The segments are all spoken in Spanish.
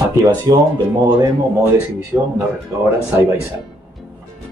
Activación del modo demo, modo de exhibición, una refrigeradora side by side.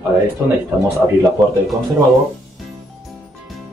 Para esto necesitamos abrir la puerta del conservador,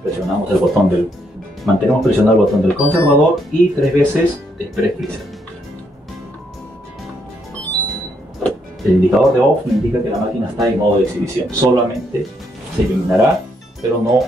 presionamos el botón del, mantenemos presionado el botón del conservador y tres veces express freezer. El indicador de off me indica que la máquina está en modo de exhibición. Solamente se iluminará, pero no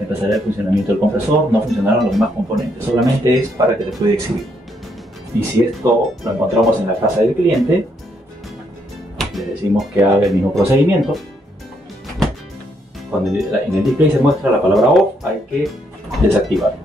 empezará el funcionamiento del compresor, no funcionarán los demás componentes. Solamente es para que se pueda exhibir. Y si esto lo encontramos en la casa del cliente, le decimos que haga el mismo procedimiento. Cuando en el display se muestra la palabra off, hay que desactivar.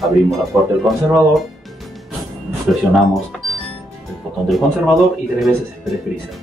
Abrimos la puerta del conservador, presionamos el botón del conservador y tres veces freezer.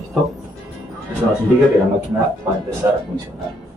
¿Listo? Eso nos indica que la máquina va a empezar a funcionar.